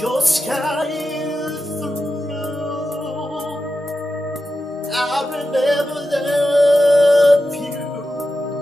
your sky is through. I remember that view,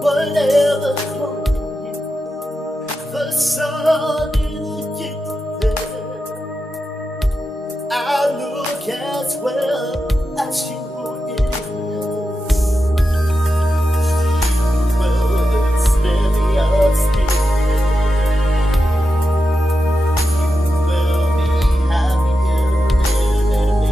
whatever home you, the sun didn't get there. I look as well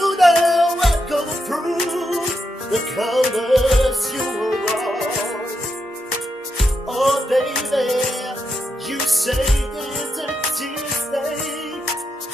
You know the colors you were Oh, baby, you say it's a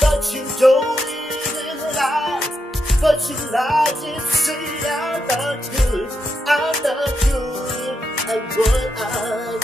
but you don't even lie. But you lied and say I'm not good, I'm not good at what. I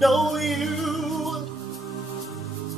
know you.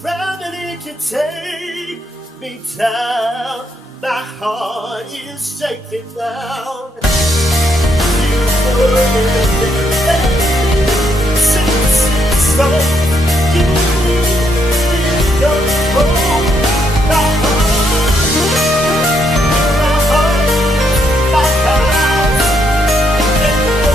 Gravity can take me down. My heart is shaking down. You know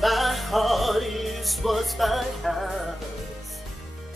My heart is what's my house,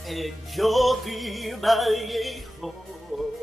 and you'll be my home.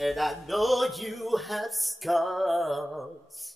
And I know you have scars.